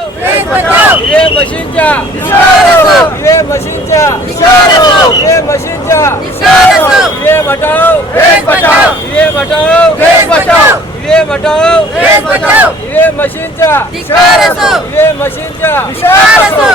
ये मशीनच्या ये मशीनच्या ये मशीनच्या ये बचाओ ये बचाओ ये बचाओ ये मशीनच्या ये मशीनच्या विश्वास असो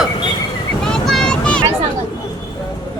काय सांगाल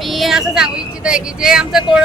मी असं सांगू इच्छित आहे की जे आमचं को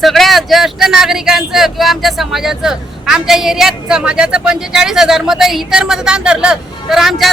सगळ्या ज्येष्ठ नागरिकांचं किंवा आमच्या समाजाचं आमच्या एरियात समाजाचं पंचेचाळीस हजार मत इतर मतदान धरलं तर आमच्या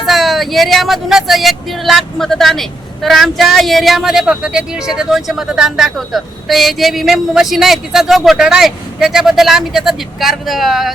एरियामधूनच एक दीड लाख मतदान आहे. तर आमच्या एरियामध्ये फक्त ते दीडशे ते दोनशे मतदान दाखवतं. तर हे जे विमे मशीन आहे तिचा जो घोटाळा आहे त्याच्याबद्दल आम्ही त्याचा धिक्कार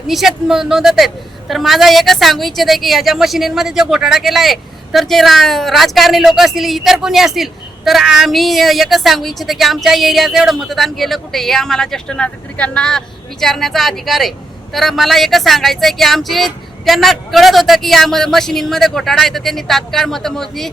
निषेध नोंदत आहेत. तर माझा एकच सांगू इच्छित आहे की ह्याच्या मशिनींमध्ये जो घोटाळा केला आहे तर जे रा- राजकारणी लोक असतील इतर कोणी असतील तर आम्ही एकच सांगू इच्छितो की आमच्या एरियाचं एवढं मतदान गेलं कुठे? हे आम्हाला ज्येष्ठ नागरिकांना विचारण्याचा अधिकार आहे. तर मला एकच सांगायचं आहे की आमची त्यांना कळत होतं की या मशिनींमध्ये घोटाळा आहे तर त्यांनी तात्काळ मतमोजणी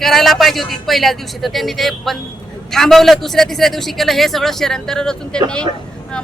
करायला पाहिजे होती पहिल्याच दिवशी. तर त्यांनी ते बंद थांबवलं दुसऱ्या तिसऱ्या दिवशी केलं. हे सगळं शरंतर रचून त्यांनी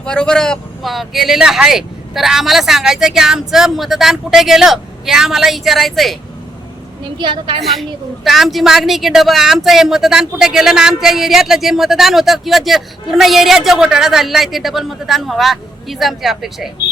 बरोबर केलेलं आहे. तर आम्हाला सांगायचं की आमचं मतदान कुठे गेलं हे आम्हाला विचारायचं आहे नेमकी आता काय मागणी आहे तुमची? तर आमची मागणी की डब आमचं हे मतदान कुठे गेलं ना आमच्या एरियातलं जे मतदान होतं किंवा जे पूर्ण एरियात जो घोटाळा झालेला आहे ते डबल मतदान व्हावा हीच आमची अपेक्षा आहे.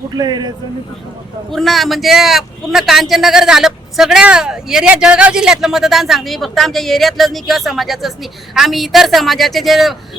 कुठल्या एरियाचं पूर्ण म्हणजे पूर्ण कांचननगर झालं. सगळ्या एरिया जळगाव जिल्ह्यातलं मतदान सांगते फक्त आमच्या एरियातलंच नाही किंवा समाजाचंच नाही. आम्ही इतर समाजाचे जे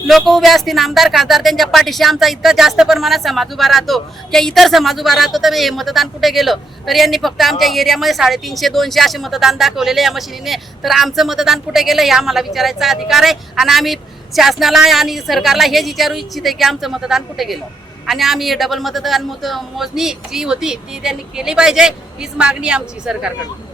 लोक उभे असतील आमदार खासदार त्यांच्या पाठीशी आमचा इतका जास्त प्रमाणात समाज उभा राहतो. किंवा इतर समाज उभा राहतो तर हे मतदान कुठे गेलं? तर यांनी फक्त आमच्या एरियामध्ये साडेतीनशे दोनशे असे मतदान दाखवलेले या मशिनीने तर आमचं मतदान कुठे गेलं हे आम्हाला विचारायचा अधिकार आहे. आणि आम्ही शासनाला आणि सरकारला हेच विचारू इच्छित आहे की आमचं मतदान कुठे गेलं? आणि आम्ही डबल मतदान मोत- मोजणी जी होती ती त्यांनी केली पाहिजे हीच मागणी आमची सरकारकडून.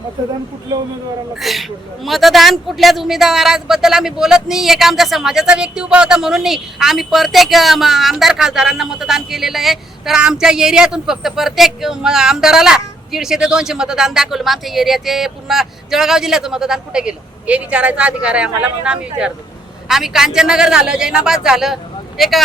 मतदान कुठल्या उमेदवाराला मतदान कुठल्याच उमेदवाराबद्दल आम्ही बोलत नाही. एक आमच्या समाजाचा व्यक्ती उभा होता म्हणून नाही. आम्ही प्रत्येक आमदार खासदारांना मतदान केलेलं आहे. तर आमच्या एरियातून फक्त प्रत्येक आमदाराला दीडशे ते दोनशे मतदान दाखवलं. मग आमच्या एरियाचे पूर्ण जळगाव जिल्ह्याचं मतदान कुठे गेलं? हे विचारायचा अधिकार आहे आम्हाला म्हणून आम्ही विचारतो. आम्ही कांचननगर झालं जैनाबाद झालं. एक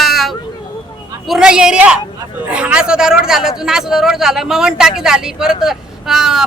पूर्ण एरिया. आसोदा रोड झालं जुना आसोदा रोड झालं. मवन टाकी झाली परत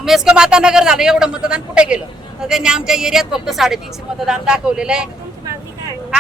मेस्को माता नगर झालं एवढं मतदान कुठे गेलं? तर त्यांनी आमच्या एरियात फक्त साडेतीनशे मतदान दाखवलेलं आहे.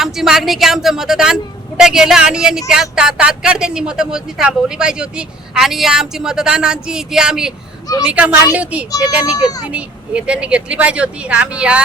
आमची मागणी की आमचं मतदान कुठे गेलं आणि यांनी त्या तात्काळ त्यांनी मतमोजणी थांबवली पाहिजे होती. आणि या आमची मतदानांची जी आम्ही भूमिका मांडली होती ते त्यांनी घेतली नाही. हे त्यांनी घेतली पाहिजे होती. आम्ही या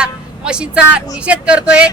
मशीनचा निषेध करतोय.